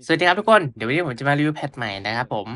สวัสดีครับทุกคน เดี๋ยววันนี้ผมจะมารีวิวแพทใหม่นะครับผม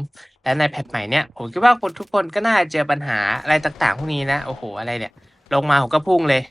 และในแพทใหม่เนี่ยผมคิดว่าคนทุกคนก็น่าจะเจอปัญหาอะไรต่างๆพวกนี้นะ โอ้โห อะไรเนี่ย ลงมาผมก็พุ่งเลย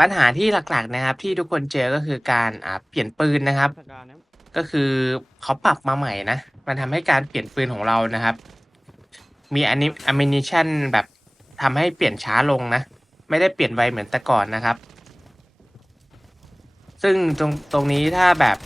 ปัญหาที่หลักๆนะครับ ที่ทุกคนเจอก็คือการอ่าเปลี่ยนปืนนะครับ ก็คือเขาปรับมาใหม่นะ มันทำให้การเปลี่ยนปืนของเรานะครับ มีอันนี้อ m มินิชันแบบทำให้เปลี่ยนช้าลงนะ ไม่ได้เปลี่ยนไวเหมือนแต่ก่อนนะครับ ซึ่งตรงตรงนี้ถ้าแบบ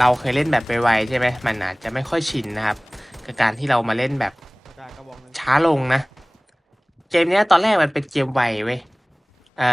เราเคยเล่นแบบไวๆใช่ไหมมันอาจจะไม่ค่อยชินนะครับกับการที่เรามาเล่นแบบช้าลงนะ เกมนี้ตอนแรกมันเป็นเกมไวเว้ยอ่า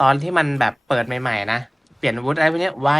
ตอนที่มันแบบเปิดใหม่ๆนะเปลี่ยนอาวุธอะไรพวกนี้ไว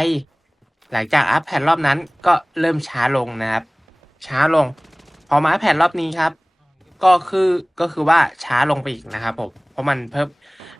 หลังจากอัพแพทรอบนั้นก็เริ่มช้าลงนะครับ ช้าลง พอมาอัพแพทรอบนี้ครับ ก็คือก็คือว่าช้าลงไปอีกนะครับผมเพราะมันเพิ่ม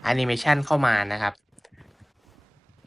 แอนิเมชันเข้ามานะครับ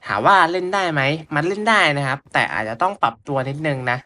ถามว่าเล่นได้ไหม มันเล่นได้นะครับ แต่อาจจะต้องปรับตัวนิดนึงนะ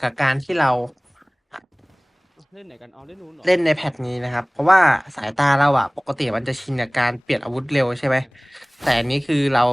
กับการที่เราเล่นไหนกันเอาเล่นนู้นเหรอเล่นในแพทนี้นะครับ เพราะว่าสายตาเราอะปกติมันจะชินกับการเปลี่ยนอาวุธเร็วใช่ไหม แต่อันนี้คือเรา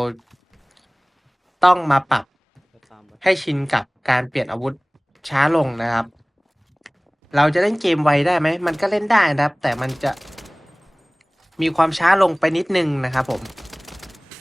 ต้องมาปรับจะตามไปให้ชินกับการเปลี่ยนอาวุธช้าลงนะครับ เราจะเล่นเกมไวได้ไหม มันก็เล่นได้นะครับ แต่มันจะมีความช้าลงไปนิดนึงนะครับผม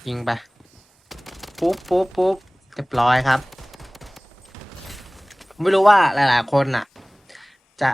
ยิงไป ปุ๊บปุ๊บปุ๊บเรียบร้อยครับ ไม่รู้ว่าหลาย ๆ คนอะ จะ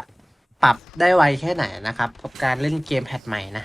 ปรับได้ไวแค่ไหนนะครับ กับการเล่นเกมแพทใหม่นะ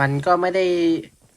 มันก็ไม่ได้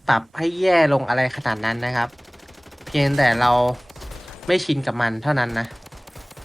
ปรับให้แย่ลงอะไรขนาดนั้นนะครับ เพียงแต่เราไม่ชินกับมันเท่านั้นนะ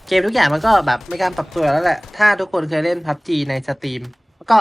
เกมทุกอย่างมันก็แบบไม่การปรับตัวแล้วแหละ ถ้าทุกคนเคยเล่นพับจีในสตรีมก็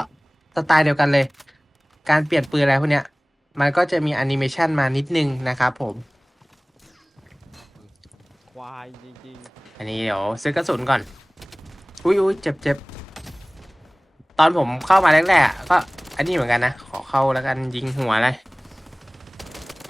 สไตล์เดียวกันเลย การเปลี่ยนปืนอะไรพวกเนี้ย มันก็จะมีแอนิเมชันมานิดนึงนะครับผม ควายจริงอันนี้เดี๋ยวซื้อกระสุนก่อน อุ้ยอุ้ยเจ็บเจ็บตอนผมเข้ามาแรกๆอะก็อันนี้เหมือนกันนะ ขอเข้าแล้วกันยิงหัวเลย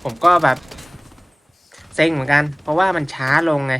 ผมก็แบบเซ็งเหมือนกัน เพราะว่ามันช้าลงไง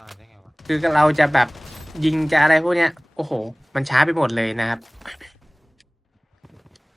ตายได้ไงวะคือเราจะแบบยิงจะอะไรพวกเนี้ย โอ้โห มันช้าไปหมดเลยนะครับ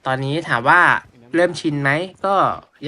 ตอนนี้ถามว่าเริ่มชินไหม ก็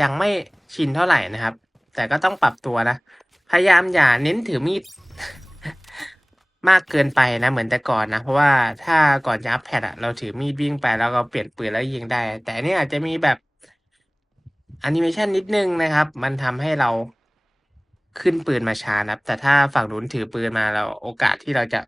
ยังไม่ชินเท่าไหร่นะครับ แต่ก็ต้องปรับตัวนะ พยายามอย่าเน้นถือมีด มากเกินไปนะ เหมือนแต่ก่อนนะ เพราะว่าถ้าก่อนจะอัพแพดอะเราถือมีดวิ่งไปแล้วก็เปลี่ยนปืนแล้วยิงได้ แต่อันนี้อาจจะมีแบบแอนิเมชันนิดนึงนะครับ มันทำให้เราขึ้นปืนมาช้านะครับ แต่ถ้าฝั่งนู้นถือปืนมาเราโอกาสที่เราจะ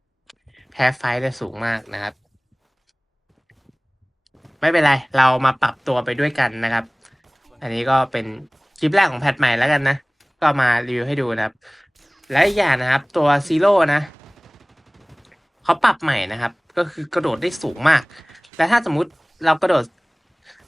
แพ้ไฟได้สูงมากนะครับ ไม่เป็นไร เรามาปรับตัวไปด้วยกันนะครับ อันนี้ก็เป็นคลิปแรกของแพทใหม่แล้วกันนะ ก็มารีวิวให้ดูนะครับ และอีกอย่างนะครับ ตัวซีโร่นะเขาปรับใหม่นะครับ ก็คือกระโดดได้สูงมาก และถ้าสมมุติเรากระโดด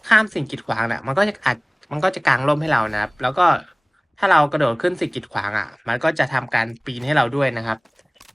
ข้ามสิ่งกีดขวางเนี่ยมันก็จะอาจมันก็จะกางร่มให้เรานะครับ แล้วก็ถ้าเรากระโดดขึ้นสิ่งกีดขวางอะ มันก็จะทำการปีนให้เราด้วยนะครับ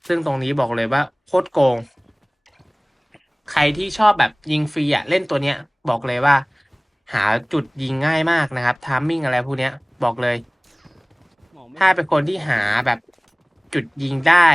ซึ่งตรงนี้บอกเลยว่าโคตรโกง ใครที่ชอบแบบยิงฟรีอะเล่นตัวเนี้ย บอกเลยว่า หาจุดยิงง่ายมากนะครับทามมิ่งอะไรพวกเนี้ย บอกเลย ถ้าเป็นคนที่หาแบบจุดยิงได้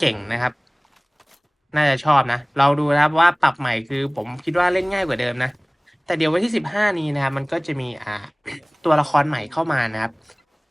เก่งนะครับ น่าจะชอบนะ เราดูนะครับว่าปรับใหม่คือผมคิดว่าเล่นง่ายกว่าเดิมนะ แต่เดี๋ยววันที่สิบห้านี้นะครับ มันก็จะมีอ่าตัวละครใหม่เข้ามานะครับ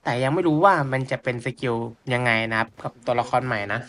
แต่ยังไม่รู้ว่ามันจะเป็นสกิลยังไงนะครับ กับตัวละครใหม่นะ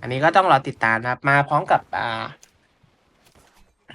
อันนี้ก็ต้องรอติดตามนะครับ มาพร้อมกับอ่า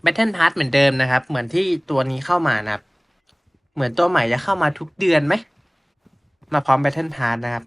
Battle Pass เหมือนเดิมนะครับ เหมือนที่ตัวนี้เข้ามานะครับ เหมือนตัวใหม่จะเข้ามาทุกเดือนไหม มาพร้อม Battle Pass นะครับ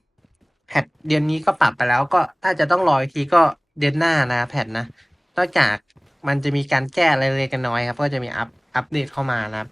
แพทเดือนนี้ก็ปรับไปแล้วก็ถ้าจะต้องรออีกทีก็เดือนหน้านะแพทนะนอกจากมันจะมีการแก้อะไรเล็กๆน้อยครับ ก็จะมีอัปอัปเดตเข้ามานะครับ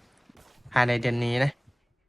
ภายในเดือนนี้นะ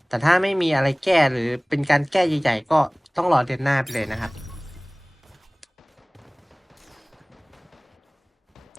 แต่ถ้าไม่มีอะไรแก้หรือเป็นการแก้ใหญ่ๆก็ต้องรอเดือนหน้าไปเลยนะครับ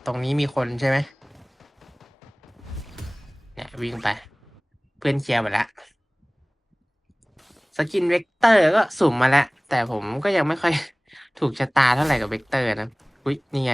ตรงนี้มีคนใช่ไหมเนี่ยวิ่งไป เพื่อนเคลียร์หมดแล้ว สกินเวกเตอร์ก็สุ่มมาแล้ว แต่ผมก็ยังไม่ค่อยถูกชะตาเท่าไหร่กับเวกเตอร์นะ อุ้ยนี่ไง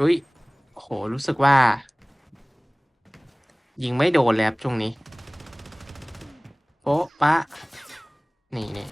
อุ้ยโหรู้สึกว่า ยิงไม่โดนเลยครับช่วงนี้ โป๊ะปะ นี่นี่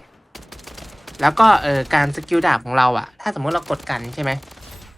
แล้วก็เออการสกิลดาบของเราอะถ้าสมมติเรากดกันใช่ไหม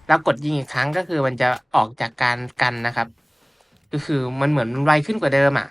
เรากดยิงอีกครั้งก็คือมันจะออกจากการกันนะครับ ก็คือมันเหมือนมันไวขึ้นกว่าเดิมอะ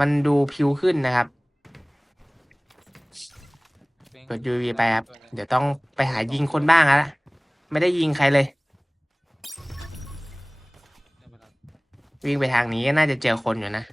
มันดูพิวขึ้นนะครับ ปิด UAV ไปครับ เดี๋ยวต้องไปหายิงคนบ้างแล้วล่ะไม่ได้ยิงใครเลย วิ่งไปทางนี้ก็น่าจะเจอคนอยู่นะ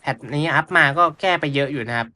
แพทนี้อัพมาก็แก้ไปเยอะอยู่นะครับ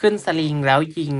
ขึ้นสลิงแล้วยิง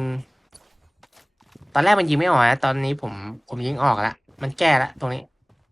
ตอนแรกมันยิงไม่ออกนะตอนนี้ผมผมยิงออกล้วมันแก้ล้วตรงนี้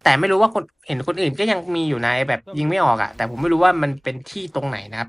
แต่ไม่รู้ว่าคนเห็นคนอื่นก็ยังมีอยู่นะไอ้แบบยิงไม่ออกอะแต่ผมไม่รู้ว่ามันเป็นที่ตรงไหนนะครับ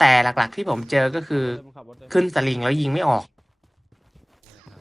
แต่หลักๆที่ผมเจอก็คือเดินขับรถเดินขึ้นสลิงแล้วยิงไม่ออกนี่ครับ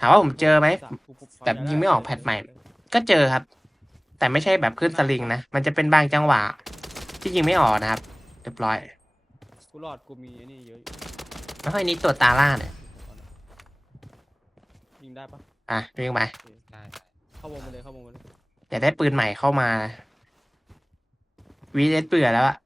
ถามว่าผมเจอไหมสามปุ๊บปุ๊แบบยิงไม่ออกแพทใหม่ ก็เจอครับ แต่ไม่ใช่แบบขึ้นสลิงนะ มันจะเป็นบางจังหวะ ที่ยิงไม่ออกนะครับเรียบร้อยกูรอดกูมีไอ้นี่เยอะอยู่ไม่ค่อยนิดตัวตาล่าเนี่ยยิงได้ปะอะวิ่งไปโอเคได้ได้เข้าวงไปเลยเข้าวงไปเลยอยากได้ปืนใหม่เข้ามา VS เบื่อแล้วอะ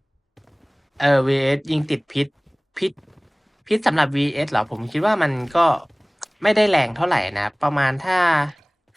เออ VS ยิงติดพิษ พิษ พิษสำหรับ VS เหรอ ผมคิดว่ามันก็ไม่ได้แรงเท่าไหร่นะ ประมาณถ้า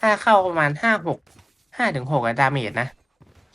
ถ้าเข้าประมาณห้าหกห้าถึงหกดาเมจนะ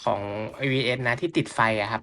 ของ VS นะที่ติดไฟอะครับ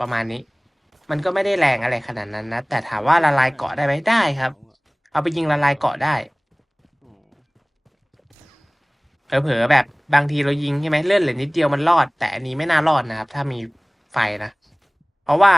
ประมาณนี้ มันก็ไม่ได้แรงอะไรขนาดนั้นนะ แต่ถามว่าละลายเกาะได้ไหมได้ครับ เอาไปยิงละลายเกาะได้เผลอๆแบบบางทีเรายิงใช่ไหมเลื่อนเหลือนิดเดียวมันรอด แต่อันนี้ไม่น่ารอดนะครับ ถ้ามีไฟนะ เพราะว่า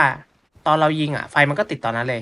ตอนเรายิงอะ ไฟมันก็ติดตอนนั้นเลย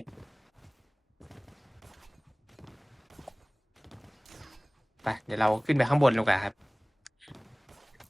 ไป เดี๋ยวเราขึ้นไปข้างบนดีกว่าครับ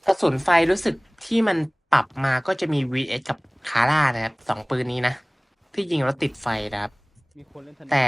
กระสุนไฟรู้สึกที่มันปรับมาก็จะมี VS กับคาร่านะครับสองปืนนี้นะ ที่ยิงแล้วติดไฟนะครับมีคนเล่นธนูแต่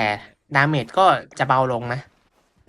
ดาเมจก็จะเบาลงนะ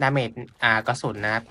ดาเมจอ่ากระสุนนะครับ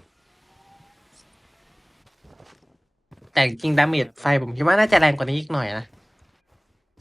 แต่จริงดาเมจไฟผมคิดว่าน่าจะแรงกว่านี้อีกหน่อยนะ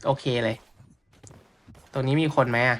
โอเคเลย ตรงนี้มีคนไหมอะ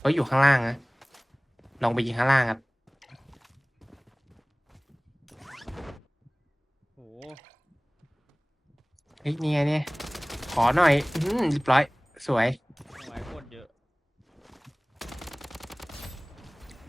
เฮ้ยอยู่ข้างล่างนะลองไปยิงข้างล่างครับโอ้โหเฮ้ยนี่ไงเนี่ยขอหน่อย อืมเรียบร้อย สวยทำไมโคตรเยอะ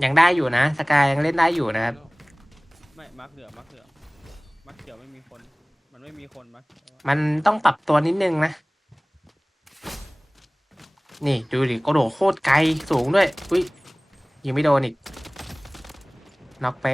ยังได้อยู่นะ สกายยังเล่นได้อยู่นะครับ ไม่มักเหลือมักเหลือมักเขียวไม่มีคน มันไม่มีคนมักเขียมันต้องปรับตัวนิดนึงนะ นี่ดูดิกระโดดโคตรไกลสูงด้วย อุ้ยยิงไม่โดนอีกน็อกไป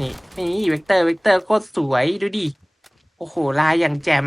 นี่นี่เวกเตอร์เวกเตอร์โคตรสวยดูดิ โอ้โห ลายอย่างแจม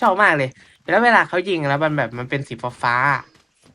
ชอบมากเลย แล้วเวลาเขายิงแล้วมันแบบมันเป็นสีฟ้า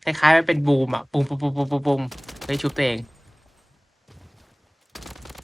คล้ายๆมันเป็นบูมอะบูมบูมบูมบูมบูมบูมเฮ้ยชุบตัวเอง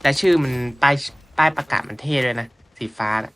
แต่ชื่อมันป้ายป้ายประกาศมันเท่ด้วยนะ สีฟ้าน่ะ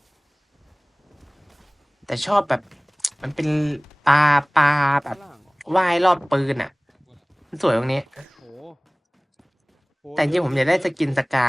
แต่ชอบแบบ มันเป็นปลาปลาแบบข้างล่างเหรอว่ายรอบปืนอะ มันสวยตรงนี้โอ้โหโอ้แต่จริงๆผมอยากได้สกินสกา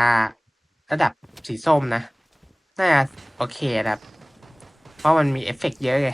ระดับสีส้มนะ น่าจะโอเคนะครับ เพราะมันมีเอฟเฟกต์เยอะไง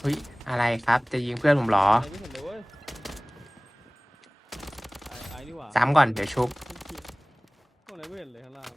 เฮ้ย อะไรครับ จะยิงเพื่อนผมเหรออะไรไม่เห็นเลยเว้ยไอ้ไอ้นี่หว่าซ้ำก่อน เดี๋ยวชุบ พวกอะไรไม่เห็นเลยข้างล่าง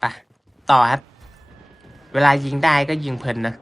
ไป ต่อครับ เวลายิงได้ก็ยิงเพลินนะ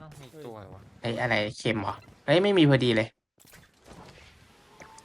อ้าวมีอีกตัวเหรอวะไอ้ยอะไรเข็มเหรอเฮ้ยไม่มีพอดีเลย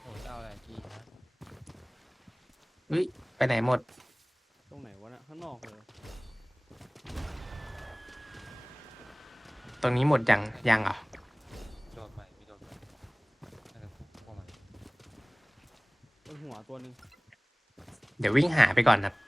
โอ้ยจะเอาอะไรกี้นะไปไหนหมด ตรงไหนวะน่ะข้างนอกเลย ตรงนี้หมดยังยังเหรอโดดใหม่มีโดดใหม่น่าจะพวกพวกมันบนหัวตัวหนึ่งเดี๋ยววิ่งหาไปก่อนครับเ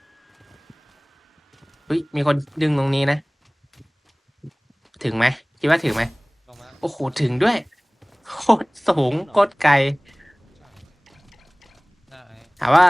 ฮ้ยมีคนดึงตรงนี้นะ ถึงไหมคิดว่าถึงไหมลงมาแล้วโอ้โหถึงด้วยโคตรสูงโคตรไกลใช่หน้าไอ้ถามว่า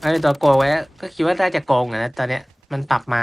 ไอ้ตัวโกงไว้ก็คิดว่าน่าจะโกงอะนะตอนเนี้ยมันปรับมา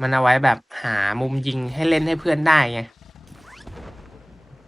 มันเอาไว้แบบหามุมยิงให้เล่นให้เพื่อนได้ไง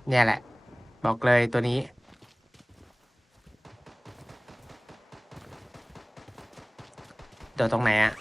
เนี่ยแหละ บอกเลยตัวนี้ เดี๋ยวตรงไหนอะ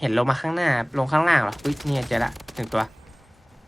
เห็นลงมาข้างหน้า ลงข้างล่างเหรออุ้ยเนี่ยเจอละหนึ่งตัว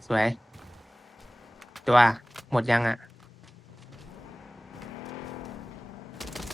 สวย ตัว หมดยังอะ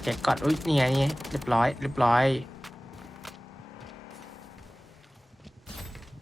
เก็บก่อนอุ้ยนี่ไงนี่เรียบร้อยเรียบร้อย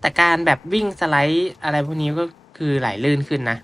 แต่การแบบวิ่งสไลด์อะไรพวกนี้ก็คือไหลลื่นขึ้นนะ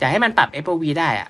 จะให้มันปรับ FOV ได้อะ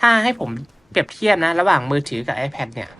ถ้าให้ผมเปรียบเทียบนะ ระหว่างมือถือกับ iPad เนี่ย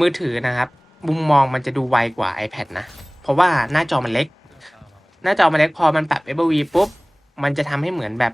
มือถือนะครับ มุมมองมันจะดูไวกว่า iPad นะ เพราะว่าหน้าจอมันเล็ก หน้าจอมันเล็กพอมันปรับ FV ปุ๊บ มันจะทำให้เหมือนแบบ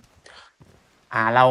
อ่าเรา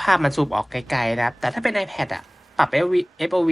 ภาพมันซูมออกไกลๆนะครับ แต่ถ้าเป็น iPad อะปรับ FOV FOV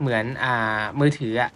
เหมือนอ่ามือถืออะ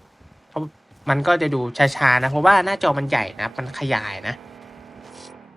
เพราะมันก็จะดูช้าๆนะ เพราะว่าหน้าจอมันใหญ่นะ มันขยายนะ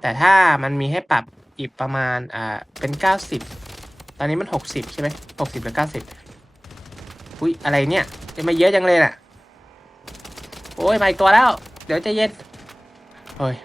แต่ถ้ามันมีให้ปรับอีกประมาณอ่าเป็นเก้าสิบตอนนี้มันหกสิบใช่ไหมหกสิบหรือเก้าสิบ อุ้ยอะไรเนี่ยจะมาเยอะจังเลยน่ะ โอ้ยมาอีกตัวแล้ว เดี๋ยวใจะเย็นโอ้ย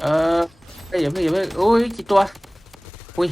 เออเอ้ยอย่าเพิ่งอย่าเพิ่งอุ้ยกี่ตัวอุ้ย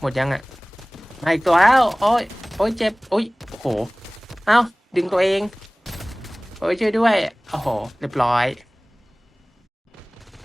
หมดยังอะมาอีกตัวแล้วโอ้ยโอ้ยเจ็บโอ้ยโอ้โหเอ้าดึงตัวเองโอ้ยช่วยด้วยโอ้โหเรียบร้อย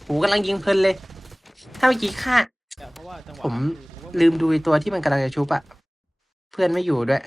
หูกำลังยิงเพลินเลย ถ้าเมื่อกี้ฆ่าแต่เพราะว่าจังหวะผมคือว่าลืมดูไอ้ตัวที่มันกำลังจะชุบอะเพื่อนไม่อยู่ด้วย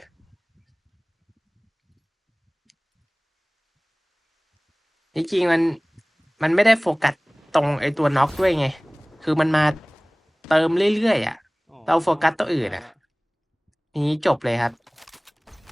จริงๆมันมันไม่ได้โฟกัสตรงไอ้ตัวน็อกด้วยไง คือมันมาเติมเรื่อยๆอะอ๋อเราโฟกัสตัวอื่นอะนี้จบเลยครับ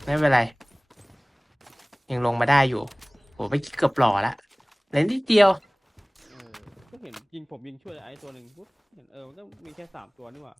ไม่เป็นไร ยังลงมาได้อยู่โหไปเกือบหล่อละเหลือนิดเดียวเออก็เห็นยิงผมยิงช่วยไอ้ตัวหนึ่งปุ๊บเห็นเออมันก็มีแค่สามตัวนี่หว่า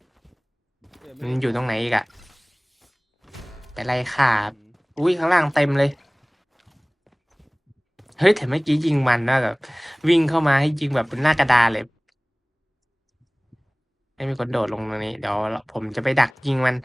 เไม่มันได้อยู่ตรงไหนอีกอะ แต่ไรขาบอืมอุ้ยข้างล่างเต็มเลย เฮ้ยแต่เมื่อกี้ยิงมันนะแบบวิ่งเข้ามาให้ยิงแบบบนหน้ากระดานเลยไม่มีคนโดดลงตรงนี้เดี๋ยวผมจะไปดักยิงมัน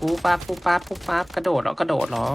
ปูปั๊บปูปั๊บปูปั๊บกระโดดเหรอกระโดดเหรอ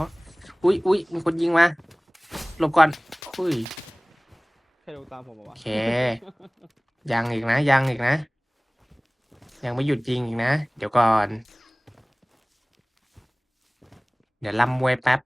อุ้ยอุ้ยมีคนยิงมาหลบก่อนอุ้ยใครลงตามผมโอมาวะเค ยังอีกนะ ยังอีกนะ ยังไม่หยุดยิงอีกนะ เดี๋ยวก่อน เดี๋ยวลำมวยแป๊บ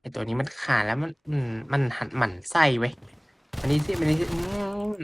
ไอตัวนี้มันขาดแล้วมันมันหันหมันไส้เว้ยอันนี้สิอันนี้สิ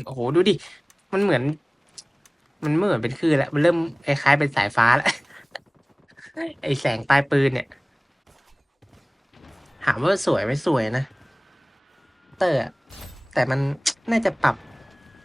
โอ้โหดูดิ มันเหมือน มันเหมือนเป็นคลื่นแล้ว มันเริ่มคล้ายๆเป็นสายฟ้าแล้วไอแสงปลายปืนเนี่ยถามว่าสวยไหมสวยนะ เตอร์แต่มันน่าจะปรับ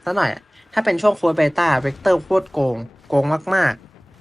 ซะหน่อยอะถ้าเป็นช่วงโค้ดเบต้าเวกเตอร์โคตรโกง โกงมาก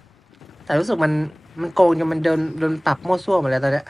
ๆ แต่รู้สึกมันมันโกงจนมันเดินโดนปรับมั่วซั่วหมดแล้วตอนเนี้ย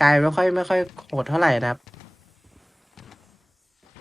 กลายไม่ค่อยไม่ค่อยโหดเท่าไหร่นะครับ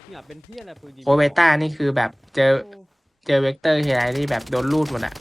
เนี่ยเป็นที่อะไรปืนยิงโค้ดเบต้านี่คือแบบเจอโอ้เจอเวกเตอร์ทีไรนี่แบบโดนลูดหมดอะ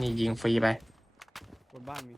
นี่ยิงฟรีไปบนบ้านมี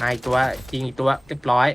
มาอีกตัวยิงอีกตัวเรียบร้อย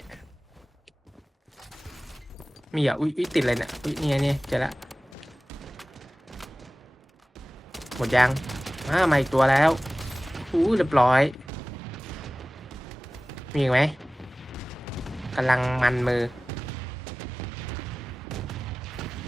มีอะอุ้ยอุ๊ยติดเลยเนี่ยอุ้ยเนี่ยเนี่ยเจอละห มดยังมามาอีกตัวแล้วอู้เรียบร้อย มีอีกไหมกำลังมันมือ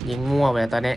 ยิงมั่วไปแล้วตอนนี้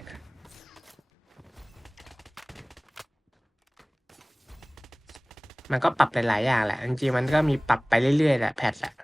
มันก็ปรับหลายๆอย่างแหละ จริงๆ มันก็มีปรับไปเรื่อยๆ แหละแพทแหละ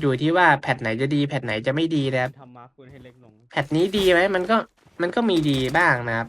อยู่ที่ว่าแพทไหนจะดี แพทไหนจะไม่ดีนะครับทำมาร์คปืนให้เล็กลงแพทนี้ดีไหมมันก็มันก็มีดีบ้างนะครับ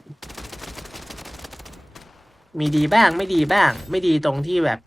มีดีบ้างไม่ดีบ้าง ไม่ดีตรงที่แบบ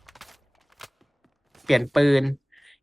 เปลี่ยนปืน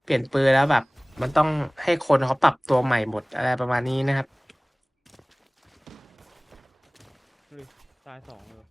เปลี่ยนปืนแล้วแบบ มันต้องให้คนเขาปรับตัวใหม่หมดอะไรประมาณนี้นะครับตายสองเลย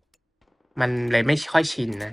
มันเลยไม่ค่อยชินนะ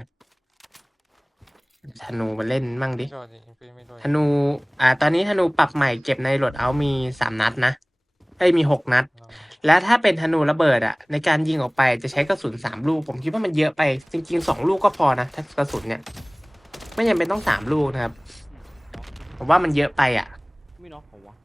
ธนูมาเล่นมั่งดิ ไม่โดนดิพี่ไม่โดนธนู อ่า ตอนนี้ธนูปรับใหม่เก็บในโหลดเอาท์มีสามนัดนะ เอ้ยมีหกนัดเราและถ้าเป็นธนูระเบิดอะในการยิงออกไปจะใช้กระสุนสามลูก ผมคิดว่ามันเยอะไป จริงๆสองลูกก็พอนะถ้ากระสุนเนี่ยไม่จำเป็นต้องสามลูกนะครับน็อกผมว่ามันเยอะไปอะไม่น็อกผมวะ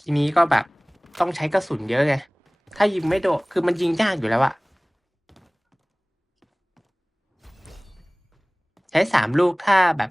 ทีนี้ก็แบบต้องใช้กระสุนเยอะไงถ้ายิงไม่โดนคือมันยิงยากอยู่แล้วอะใช้สามลูกถ้าแบบ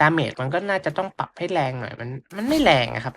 ดาเมจมันก็น่าจะต้องปรับให้แรงหน่อย มันมันไม่แรงอะครับ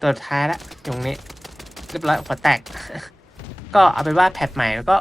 ตัวท้ายละตรงนี้ เรียบร้อยหัวแตก ก็เอาไปว่าแพทใหม่แล้วก็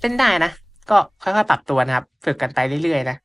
เล่นได้นะ ก็ค่อยๆปรับตัวนะครับ ฝึกกันไปเรื่อยๆนะ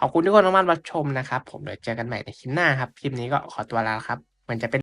ขอบคุณทุกคนมากๆรับชมนะครับ ผมเดี๋ยวเจอกันใหม่ในคลิปหน้าครับ คลิปนี้ก็ขอตัวลาครับ มันจะเป็น